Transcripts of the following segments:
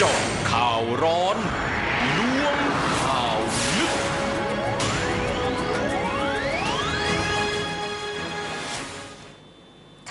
จาะข่าวร้อน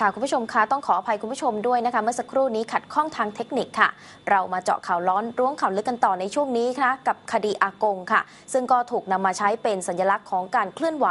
ค่ะคุณผู้ชมคะต้องขออภัยคุณผู้ชมด้วยนะคะเมื่อสักครู่นี้ขัดข้องทางเทคนิคค่ะ เรามาเจาะข่าวร้อนร้วงข่าวลึกกันต่อในช่วงนี้ค่ะกับคดีอากงค่ะ ซึ่งก็ถูกนำมาใช้เป็นสัญลักษณ์ของการเคลื่อนไหว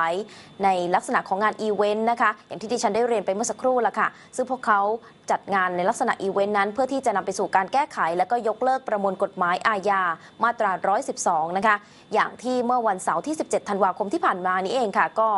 ในลักษณะของงานอีเวนต์นะคะอย่างที่ดิฉันได้เรียนไปเมื่อสักครู่ละค่ะ ซึ่งพวกเขาจัดงานในลักษณะอีเวนต์นั้นเพื่อที่จะนำไปสู่การแก้ไข และก็ยกเลิกประมวลกฎหมายอาญามาตรา 112 นะคะ อย่างที่เมื่อวันเสาร์ที่ 17 ธันวาคมที่ผ่านมานี้เองค่ะ ก็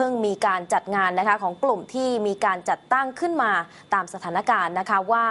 เพิ่งมีการจัดงานนะคะของกลุ่มที่มีการจัดตั้งขึ้นมาตามสถานการณ์นะคะว่า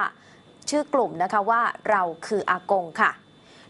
ชื่อกลุ่มนะคะว่าเราคืออากงค่ะ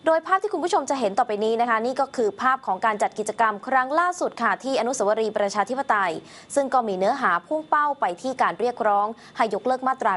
โดยภาพที่คุณผู้ชมจะเห็นต่อไปนี้นะคะ นี่ก็คือภาพของการจัดกิจกรรมครั้งล่าสุดค่ะ ที่อนุสาวรีย์ประชาธิปไตย ซึ่งก็มีเนื้อหาพุ่งเป้าไปที่การเรียกร้อง ให้ยกเลิกมาตรา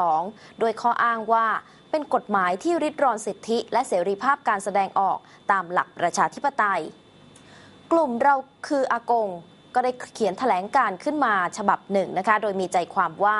112 โดยข้ออ้างว่าเป็นกฎหมายที่ริดรอนสิทธิ และเสรีภาพการแสดงออกตามหลักประชาธิปไตย กลุ่มเราคืออากง ก็ได้เขียนแถลงการขึ้นมาฉบับหนึ่งนะคะ โดยมีใจความว่า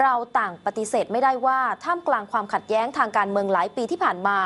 เราต่างปฏิเสธไม่ได้ว่าท่ามกลางความขัดแย้งทางการเมืองหลายปีที่ผ่านมา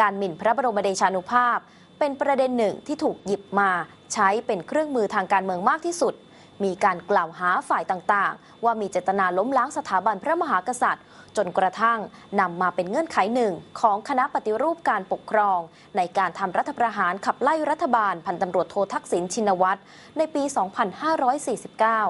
การหมิ่นพระบรมเดชานุภาพ เป็นประเด็นหนึ่งที่ถูกหยิบมา ใช้เป็นเครื่องมือทางการเมืองมากที่สุด มีการกล่าวหาฝ่ายต่างๆ ว่ามีเจตนาล้มล้างสถาบันพระมหากษัตริย์ จนกระทั่งนำมาเป็นเงื่อนไขหนึ่งของคณะปฏิรูปการปกครอง ในการทำรัฐประหารขับไล่รัฐบาลพันตำรวจโททักษิณชินวัตรในปี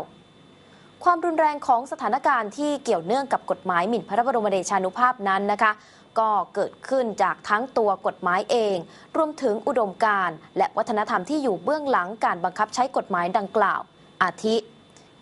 2549ความรุนแรงของสถานการณ์ที่เกี่ยวเนื่องกับกฎหมายหมิ่นพระบรมเดชานุภาพนั้นนะคะ ก็เกิดขึ้นจากทั้งตัวกฎหมายเอง รวมถึงอุดมการณ์และวัฒนธรรมที่อยู่เบื้องหลังการบังคับใช้กฎหมายดังกล่าว อาทิ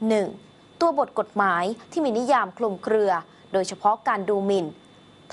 1. ตัวบทกฎหมายที่มีนิยามคลุมเครือ โดยเฉพาะการดูหมิ่น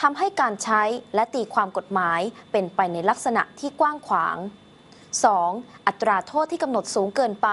ทำให้การใช้และตีความกฎหมายเป็นไปในลักษณะที่กว้างขวาง 2. อัตราโทษที่กำหนดสูงเกินไป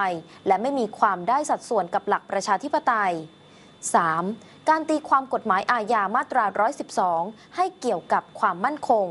และไม่มีความได้สัดส่วนกับหลักประชาธิปไตย 3. การตีความกฎหมายอาญามาตรา 112 ให้เกี่ยวกับความมั่นคง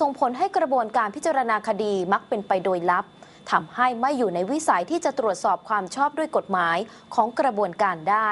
ส่งผลให้กระบวนการพิจารณาคดีมักเป็นไปโดยลับ ทำให้ไม่อยู่ในวิสัยที่จะตรวจสอบความชอบด้วยกฎหมายของกระบวนการได้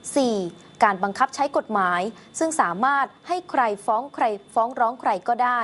4. การบังคับใช้กฎหมาย ซึ่งสามารถให้ใครฟ้องใครฟ้องร้องใครก็ได้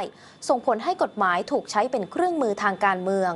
ส่งผลให้กฎหมายถูกใช้เป็นเครื่องมือทางการเมือง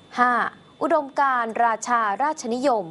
5. อุดมการณ์ราชาราชนิยม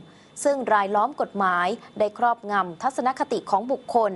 ซึ่งรายล้อมกฎหมายได้ครอบงำทัศนคติของบุคคล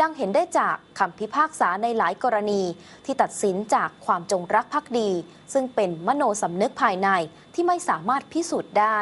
ดังเห็นได้จากคำพิพากษาในหลายกรณี ที่ตัดสินจากความจงรักภักดี ซึ่งเป็นมโนสำนึกภายในที่ไม่สามารถพิสูจน์ได้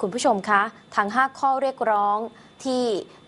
คุณผู้ชมคะทั้ง 5 ข้อเรียกร้องที่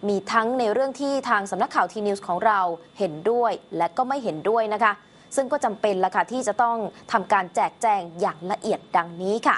มีทั้งในเรื่องที่ทางสำนักข่าวทีนิวส์ของเราเห็นด้วยและก็ไม่เห็นด้วยนะคะ ซึ่งก็จำเป็นละค่ะที่จะต้องทำการแจกแจงอย่างละเอียดดังนี้ค่ะ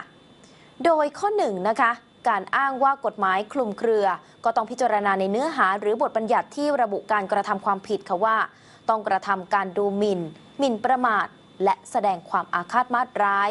โดยข้อ1นนะคะ การอ้างว่ากฎหมายคลุมเครือ ก็ต้องพิจารณาในเนื้อหาหรือบทบัญญัติที่ระบุการกระทำความผิดค่ะว่า ต้องกระทำการดูหมิน่น หมิ่นประมาท และแสดงความอาฆาตมาตร้าย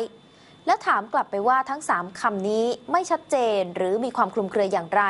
และถามกลับไปว่าทั้ง 3คำนี้ไม่ชัดเจนหรือมีความคลุมเครืออย่างไร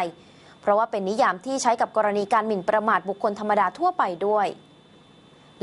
เพราะว่าเป็นนิยามที่ใช้กับกรณีการหมิ่นประมาทบุคคลธรรมดาทั่วไปด้วย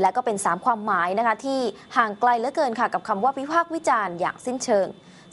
และก็เป็น 3 ความหมายนะคะที่ห่างไกลเหลือเกินค่ะกับคำว่าวิพากษ์วิจารณ์อย่างสิ้นเชิง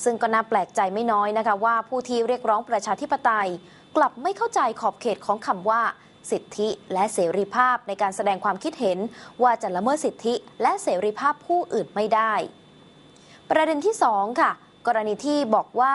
ซึ่งก็น่าแปลกใจไม่น้อยนะคะว่าผู้ที่เรียกร้องประชาธิปไตย กลับไม่เข้าใจขอบเขตของคำว่า สิทธิและเสรีภาพในการแสดงความคิดเห็น ว่าจะละเมิดสิทธิและเสรีภาพผู้อื่นไม่ได้ ประเด็นที่ 2 ค่ะ กรณีที่บอกว่า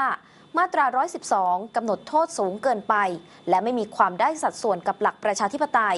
มาตรา 112 กำหนดโทษสูงเกินไป และไม่มีความได้สัดส่วนกับหลักประชาธิปไตย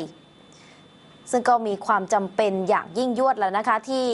ซึ่งก็มีความจำเป็นอย่างยิ่งยวดแล้วนะคะ ที่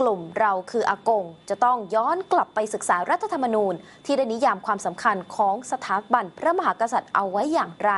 กลุ่มเราคืออากง จะต้องย้อนกลับไปศึกษารัฐธรรมนูญ ที่ได้นิยามความสำคัญของสถาบันพระมหากษัตริย์เอาไว้อย่างไร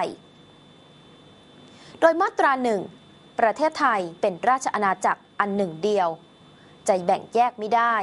โดยมาตราหนึ่งประเทศไทยเป็นราชอาณาจักรอันหนึ่งเดียว จะแบ่งแยกไม่ได้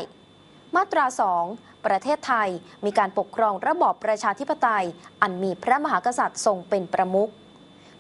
มาตราสองประเทศไทยมีการปกครองระบอบประชาธิปไตย อันมีพระมหากษัตริย์ทรงเป็นประมุข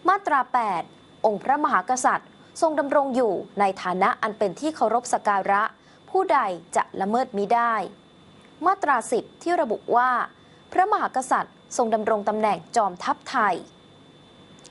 มาตรา 8 องค์พระมหากษัตริย์ ทรงดำรงอยู่ในฐานะอันเป็นที่เคารพสักการะ ผู้ใดจะละเมิดมิได้ มาตรา10ที่ระบุว่า พระมหากษัตริย์ทรงดำรงตำแหน่งจอมทัพไทย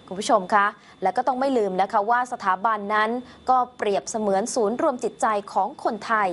คุณผู้ชมคะ และก็ต้องไม่ลืมนะคะว่าสถาบันนั้นก็เปรียบเสมือนศูนย์รวมจิตใจของคนไทย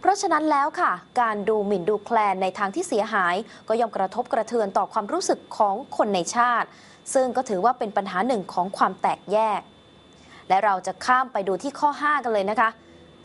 เพราะฉะนั้นแล้วค่ะ การดูหมิ่นดูแคลนในทางที่เสียหาย ก็ย่อมกระทบกระเทือนต่อความรู้สึกของคนในชาติ ซึ่งก็ถือว่าเป็นปัญหาหนึ่งของความแตกแยก และเราจะข้ามไปดูที่ข้อ 5 กันเลยนะคะ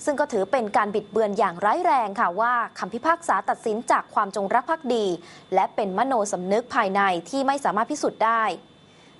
ซึ่งก็ถือเป็นการบิดเบือนอย่างร้ายแรงค่ะว่าคำพิพากษาตัดสินจากความจงรักภักดี และเป็นมโนสำนึกภายในที่ไม่สามารถพิสูจน์ได้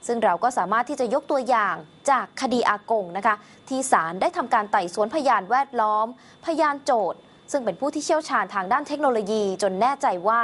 ซึ่งเราก็สามารถที่จะยกตัวอย่างจากคดีอากงนะคะ ที่ศาลได้ทำการไต่สวนพยานแวดล้อม พยานโจทย์ซึ่งเป็นผู้ที่เชี่ยวชาญทางด้านเทคโนโลยีจนแน่ใจว่า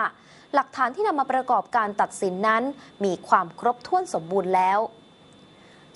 หลักฐานที่นำมาประกอบการตัดสินนั้น มีความครบถ้วนสมบูรณ์แล้ว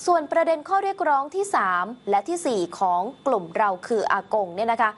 ส่วนประเด็นข้อเรียกร้องที่ 3 และทีสี่ 4 ของกลุ่มเราคืออากงเนี่ยนะคะ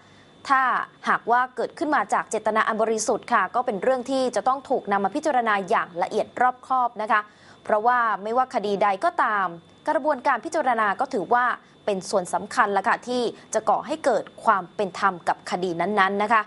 ถ้าหากว่าเกิดขึ้นมาจากเจตนาอันบริสุทธิ์ค่ะ ก็เป็นเรื่องที่จะต้องถูกนำมาพิจารณาอย่างละเอียดรอบคอบนะคะ เพราะว่าไม่ว่าคดีใดก็ตาม กระบวนการพิจารณาก็ถือว่าเป็นส่วนสำคัญละค่ะที่จะก่อให้เกิดความเป็นธรรมกับคดีนั้นๆนะคะ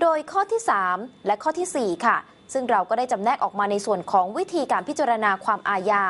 โดยข้อที่ 3 และข้อทีสี่4 ค่ะซึ่งเราก็ได้จำแนกออกมาในส่วนของวิธีการพิจารณาความอาญา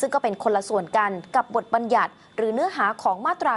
ซึ่งก็เป็นคนละส่วนกันกับบทบัญญัติ หรือเนื้อหาของมาตรา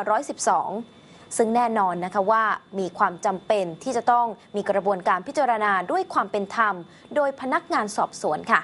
112 ซึ่งแน่นอนนะคะว่ามีความจำเป็นที่จะต้องมีกระบวนการพิจารณาด้วยความเป็นธรรม โดยพนักงานสอบสวนค่ะ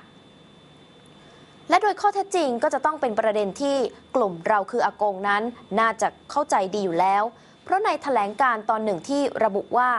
และโดยข้อเท็จจริงก็จะต้องเป็นประเด็นที่กลุ่มเราคืออากงนั้น น่าจะเข้าใจดีอยู่แล้ว เพราะในแถลงการตอนหนึ่งที่ระบุว่า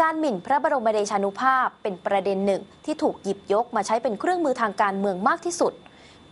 การหมิ่นพระบรมเดชานุภาพเป็นประเด็นหนึ่งที่ถูกหยิบยกมาใช้เป็นเครื่องมือทางการเมืองมากที่สุด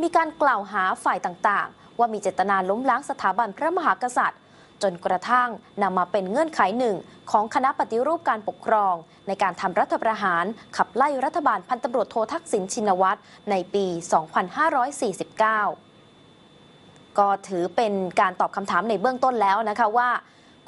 มีการกล่าวหาฝ่ายต่างๆ ว่ามีเจตนาล้มล้างสถาบันพระมหากษัตริย์ จนกระทั่งนำมาเป็นเงื่อนไขหนึ่ง ของคณะปฏิรูปการปกครอง ในการทำรัฐประหารขับไล่รัฐบาลพันตำรวจโททักษิณชินวัตรในปี 2549 ก็ถือเป็นการตอบคำถามในเบื้องต้นแล้วนะคะว่า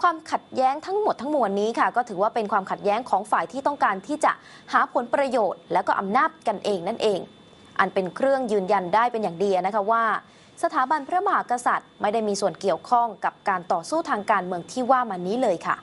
ความขัดแย้งทั้งหมดทั้งมวลนี้ค่ะ ก็ถือว่าเป็นความขัดแย้งของฝ่ายที่ต้องการที่จะหาผลประโยชน์ และก็อำนาจกันเองนั่นเอง อันเป็นเครื่องยืนยันได้เป็นอย่างดีนะคะว่า สถาบันพระมหากษัตริย์ ไม่ได้มีส่วนเกี่ยวข้องกับการต่อสู้ทางการเมืองที่ว่ามานี้เลยค่ะ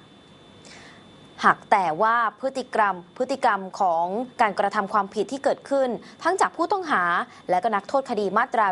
หากแต่ว่าพฤติกรรม พฤติกรรมของการกระทำความผิดที่เกิดขึ้น ทั้งจากผู้ต้องหาและก็นักโทษคดีมาตรา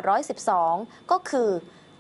112 ก็คือ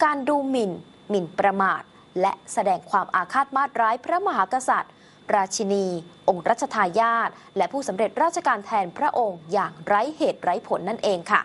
การดูหมิ่น หมิ่นประมาทและแสดงความอาฆาตมาตร้ายพระมหากษัตริย์ ราชินี องค์รัชทายาทและผู้สำเร็จราชการแทนพระองค์อย่างไร้เหตุไร้ผลนั่นเองค่ะ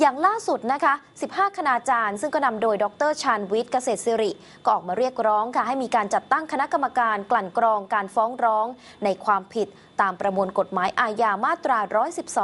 อย่างล่าสุดนะคะ 15 คณาจารย์ ซึ่งก็นำโดยดรชาญวิทย์เกษตรสิริ ก็ออกมาเรียกร้องค่ะ ให้มีการจัดตั้งคณะกรรมการกลั่นกรองการฟ้องร้อง ในความผิดตามประมวลกฎหมายอาญามาตรา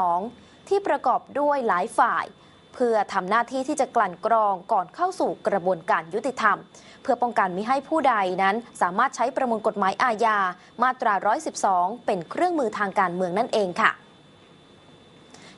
112 ที่ประกอบด้วยหลายฝ่าย เพื่อทำหน้าที่ที่จะกลั่นกรองก่อนเข้าสู่กระบวนการยุติธรรม เพื่อป้องกันมิให้ผู้ใดนั้น สามารถใช้ประมวลกฎหมายอาญามาตรา 112 เป็นเครื่องมือทางการเมืองนั่นเองค่ะ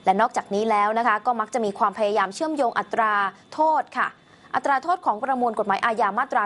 และนอกจากนี้แล้วนะคะก็มักจะมีความพยายามเชื่อมโยงอัตราโทษค่ะ อัตราโทษของประมวลกฎหมายอาญามาตรา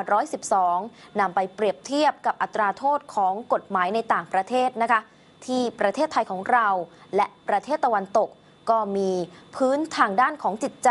112 นำไปเปรียบเทียบกับอัตราโทษของกฎหมายในต่างประเทศนะคะ ที่ประเทศไทยของเรา และประเทศตะวันตก ก็มีพื้นทางด้านของจิตใจ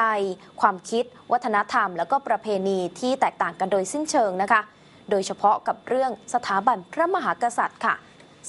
ความคิด วัฒนธรรม และก็ประเพณีที่แตกต่างกันโดยสิ้นเชิงนะคะ โดยเฉพาะกับเรื่องสถาบันพระมหากษัตริย์ค่ะ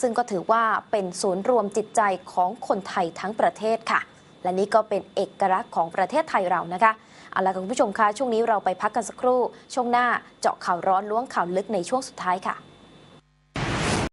ซึ่งก็ถือว่าเป็นศูนย์รวมจิตใจของคนไทยทั้งประเทศค่ะ และนี่ก็เป็นเอกลักษณ์ของประเทศไทยเรานะคะเอาละค่ะคุณผู้ชมคะช่วงนี้เราไปพักกันสักครู่ ช่วงหน้าเจาะข่าวร้อนล้วงข่าวลึกในช่วงสุดท้ายค่ะ